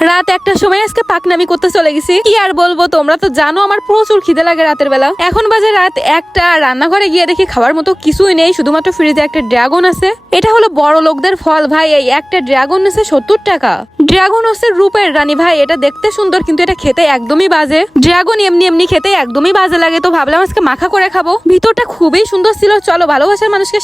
রাত একটা সময় আজকে পাকনামি করতে চলে গেছি। কি আর বলব, তোমরা তো জানো আমার প্রচুর খিদে লাগে রাতের বেলা। এখন বাজে রাত একটা, রান্নাঘরে গিয়ে দেখি খাবার মতো কিছুই নেই, শুধুমাত্র ফ্রিজে একটা ড্রাগন আছে। এটা হলো বড় লোকদের ফল, ভাই, এই একটা ড্রাগন আছে সত্তর টাকা। ড্রাগন হচ্ছে রূপের রানী, ভাই, এটা দেখতে সুন্দর, কিন্তু এটা খেতে একদমই বাজে। ড্রাগন এমনি এমনি খেতে একদমই বাজে লাগে, তো ভাবলাম আজকে মাখা করে খাব। ভিতরটা খুবই সুন্দর ছিল, চলো ভালোবাসার মানুষকে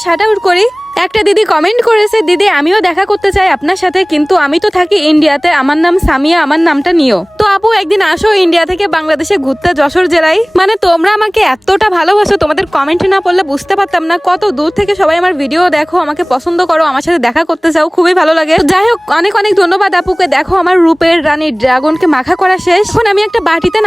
শার্ট আউট করি। একটা দিদি কমেন্ট করেছে, দিদি, আমিও দেখা করতে চাই আপনার সাথে, কিন্তু আমি তো থাকি ইন্ডিয়াতে আমার নাম সামিয়া, আমার নামটা নিও। আপু, একদিন আসো ইন্ডিয়া থেকে বাংলাদেশে ঘুরতে যশোর জেলায়। মানে তোমরা আমাকে এতটা ভালোবাসো, তোমাদের কমেন্ট না পড়লে বুঝতে পারতাম না। কত দূর থেকে সবাই আমার ভিডিও দেখো, আমাকে পছন্দ করো, আমার সাথে দেখা করতে চাও, খুবই ভালো লাগে। যাই হোক, অনেক অনেক ধন্যবাদ আপুকে। দেখো আমার রূপের রানী ড্রাগনকে মাখা করা শেষ। এখন আমি একটা বাটিতে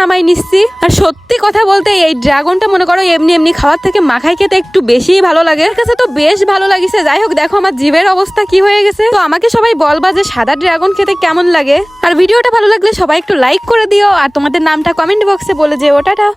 নামাই নিচ্ছি। আর সত্যি কথা বলতে, এই ড্রাগনটা মনে করো এমনি এমনি খাওয়ার থেকে মাখাই খেতে একটু বেশিই ভালো লাগে। কাছে তো বেশ ভালো লাগিছে। যাই হোক, দেখো আমার জিভের অবস্থা কি হয়ে গেছে। তো আমাকে সবাই বলবা যে সাদা ড্রাগন খেতে কেমন লাগে। আর ভিডিওটা ভালো লাগলে সবাই একটু লাইক করে দিও আর তোমাদের নামটা কমেন্ট বক্সে বলে যে টাটা।